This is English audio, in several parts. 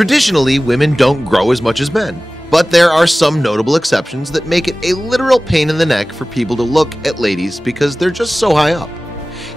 Traditionally, women don't grow as much as men, but there are some notable exceptions that make it a literal pain in the neck for people to look at ladies because they're just so high up.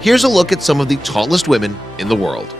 Here's a look at some of the tallest women in the world.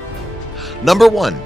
Number 1.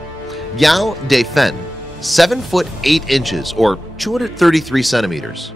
Yao Defen 7 foot 8 inches or 233 centimeters.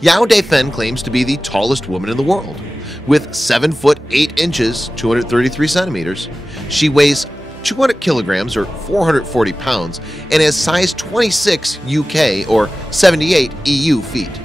Yao Defen claims to be the tallest woman in the world. With 7 foot 8 inches 233 centimeters, she weighs 200 kilograms or 440 pounds and has size 26 UK or 78 EU feet.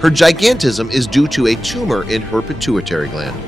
Her gigantism is due to a tumor in her pituitary gland.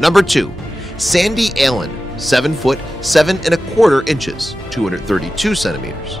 Number 2. Sandy Allen 7 foot 7 and a quarter inches 232 centimeters.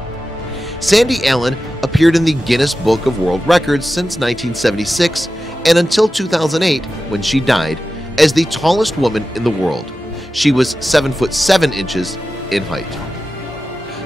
Sandy Allen appeared in the Guinness Book of World Records since 1976 and until 2008 when she died as the tallest woman in the world. She was 7 foot 7 inches in height.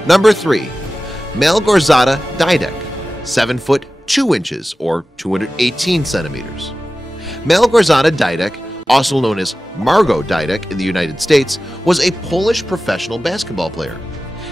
Number 3. Malgorzata Dydek 7 foot 2 inches or 218 centimeters. Malgorzata Dydek, also known as Margot Dydek in the United States, was a Polish professional basketball player.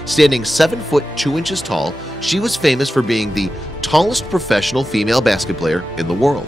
Standing 7 foot 2 inches tall, she was famous for being the tallest professional female basketball player in the world.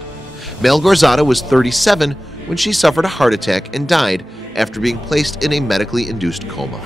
Malgorzata was 37 when she suffered a heart attack and died after being placed in a medically induced coma.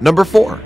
Number 4.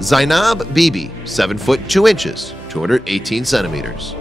Zainab Bibi, 7 foot 2 inches, 218 centimeters.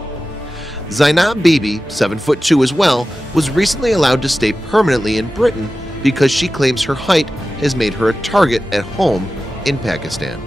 Zainab Bibi, 7 foot 2 as well, was recently allowed to stay permanently in Britain because she claims her height has made her a target at home in Pakistan.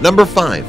Number 5.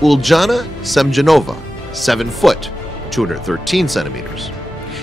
Uljana Semjonova, 7 foot, 213 centimeters.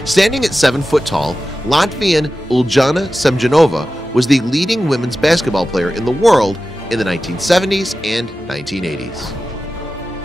Standing at 7 foot tall, Latvian Uljana Semjonova was the leading women's basketball player in the world in the 1970s and 1980s.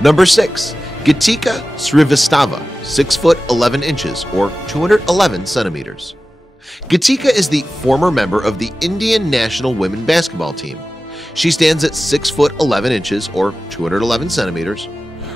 Number 6. Gitika Srivastava, 6 foot 11 inches or 211 centimeters. Gitika is the former member of the Indian national women basketball team. She stands at 6 foot 11 inches or 211 centimeters.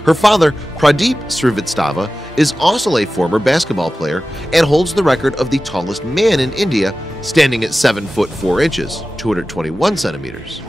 Her father, Pradeep Srivastava, is also a former basketball player and holds the record of the tallest man in India, standing at 7 foot 4 inches, 221 centimeters.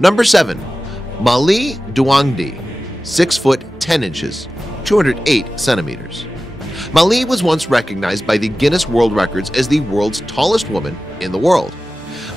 Number 7. Malee Duangdee, 6 foot 10 inches, 208 centimeters. Malee was once recognized by the Guinness World Records as the world's tallest woman in the world.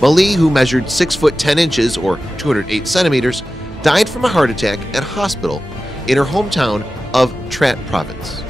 Malee, who measured 6 foot 10 inches or 208 centimeters, died from a heart attack at hospital in her hometown of Trat Province.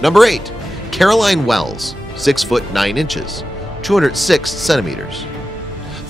Number 8. Caroline Welz, 6 foot 9 inches, 206 centimeters.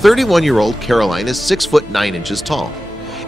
31-year-old Caroline is 6 foot 9 inches tall,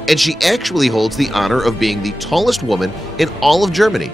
and she actually holds the honor of being the tallest woman in all of Germany.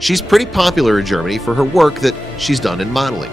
She's pretty popular in Germany for her work that she's done in modeling.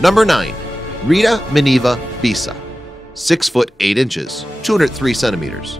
Number 9. Rita Miniva Besa 6 foot 8 inches, 203 centimeters.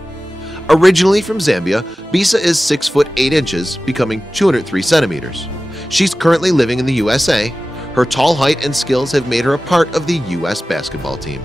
Originally from Zambia, Besa is 6 foot 8 inches, becoming 203 centimeters. She's currently living in the USA. Her tall height and skills have made her a part of the US basketball team.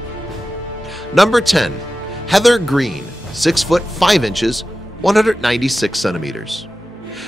Number 10. Heather Greene, 6 foot 5 inches, 196 centimeters.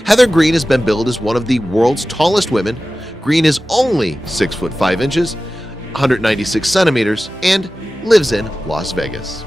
Heather Greene has been billed as one of the world's tallest women. Greene is only 6 foot 5 inches, 196 centimeters, and lives in Las Vegas.